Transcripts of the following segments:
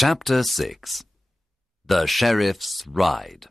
Chapter 6 The Sheriff's Ride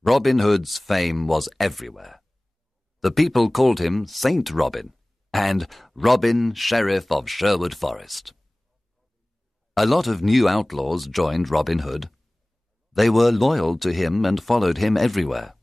Robin Hood's fame was everywhere. The people called him Saint Robin and Robin, Sheriff of Sherwood Forest. A lot of new outlaws joined Robin Hood. They were loyal to him and followed him everywhere.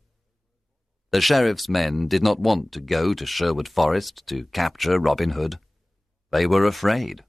The sheriff's men did not want to go to Sherwood Forest to capture Robin Hood. They were afraid.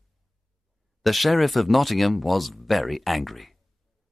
The Sheriff of Nottingham was very angry.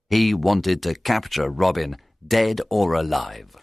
He wanted to capture Robin, dead or alive.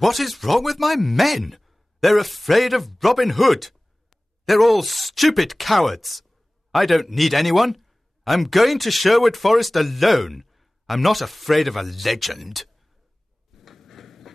What is wrong with my men? They're afraid of Robin Hood. They're all stupid cowards. I don't need anyone. I'm going to Sherwood Forest alone. I'm not afraid of a legend.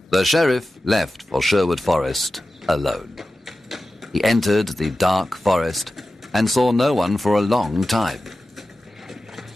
The sheriff left for Sherwood Forest alone. He entered the dark forest and saw no one for a long time.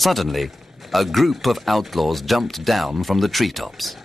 Suddenly, a group of outlaws jumped down from the treetops.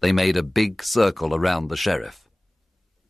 They made a big circle around the sheriff.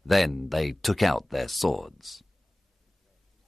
Then they took out their swords.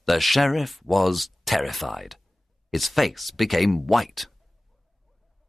The sheriff was terrified. His face became white.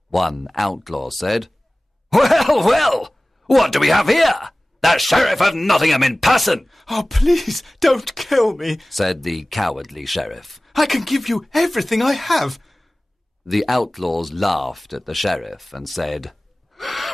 One outlaw said, Well, well, what do we have here? The Sheriff of Nottingham in person, Oh, please, don't kill me. said the cowardly sheriff. I can give you everything I have. The outlaws laughed at the sheriff and said,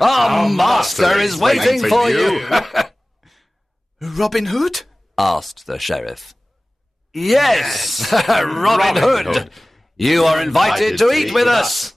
Our master is waiting for you, Robin Hood? asked the sheriff. Yes, Robin Hood. You are invited to eat with us.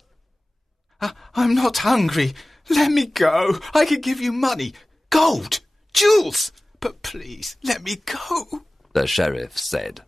I- I'm not hungry. Let me go. I can give you money, gold, jewels. But please, let me go. The sheriff said.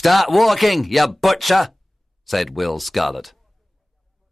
Start walking, you butcher, said Will Scarlet.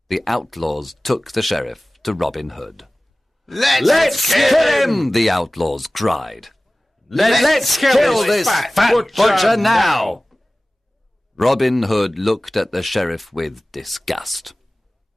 The outlaws took the sheriff to Robin Hood. Let's, kill him! The outlaws cried. Let's, kill, this fat, butcher, now! Robin Hood looked at the sheriff with disgust.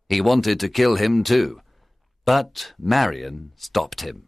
He wanted to kill him too, but Marion stopped him,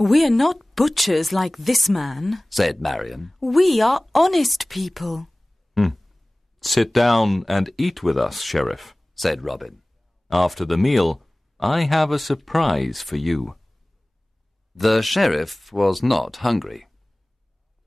We are not butchers like this man. said Marion. We are honest people. Hmm. Sit down and eat with us, Sheriff. said Robin. After the meal, I have a surprise for you. The sheriff was not hungry.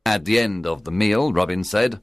At the end of the meal, Robin said,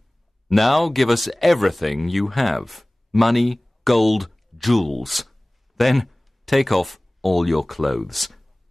Now give us everything you have money, gold, jewels. Then take off all your clothes.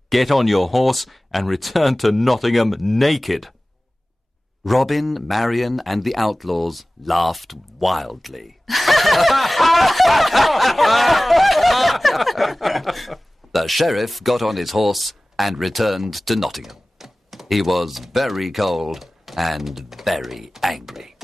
Get on your horse and return to Nottingham naked. Robin, Marion, and the outlaws laughed wildly. the sheriff got on his horse and returned to Nottingham. He was very cold and very angry,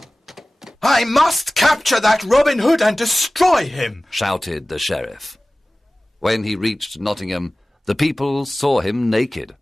I must capture that Robin Hood and destroy him. shouted the sheriff. When he reached Nottingham, the people saw him naked.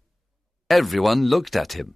Everyone looked at him.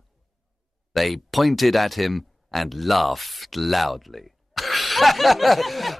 They pointed at him and laughed loudly.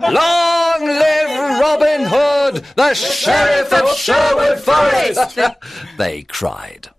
Long live Robin Hood, the Sheriff of Sherwood Forest! they cried.